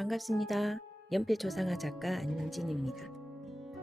반갑습니다. 연필 조상화 작가 안능진입니다.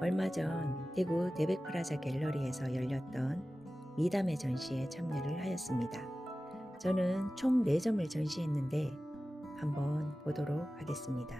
얼마 전 대구 대백프라자 갤러리에서 열렸던 미담의 전시에 참여를 하였습니다. 저는 총 4점을 전시했는데 한번 보도록 하겠습니다.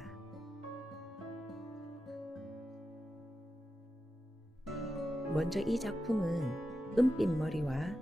먼저 이 작품은 은빛 머리와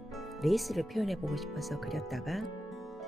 레이스를 표현해 보고 싶어서 그렸다가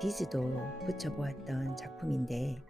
비즈도 붙여보았던 작품인데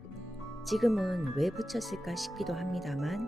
지금은 왜 붙였을까 싶기도 합니다만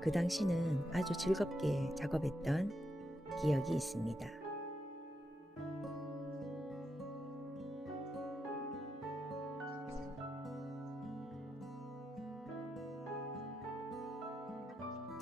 그 당시는 아주 즐겁게 작업했던 기억이 있습니다.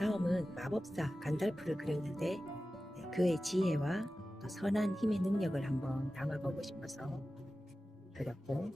다음은 마법사 간달프를 그렸는데 네, 그의 지혜와 또 선한 힘의 능력을 한번 담아보고 싶어서 그렸고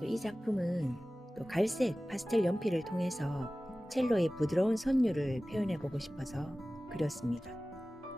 또 이 작품은 또 갈색 파스텔 연필을 통해서 첼로의 부드러운 선율을 표현해 보고 싶어서 그렸습니다.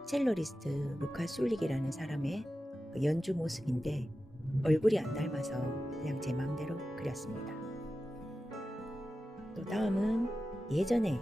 첼로리스트 루카 술릭이라는 사람의 그 연주 모습인데 얼굴이 안 닮아서 그냥 제 마음대로 그렸습니다. 또 다음은 예전에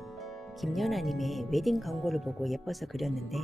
김연아님의 웨딩 광고를 보고 예뻐서 그렸는데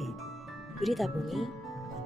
그리다 보니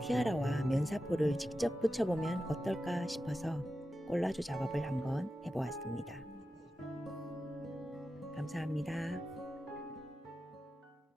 티아라와 면사포를 직접 붙여보면 어떨까 싶어서 콜라주 작업을 한번 해보았습니다. 감사합니다.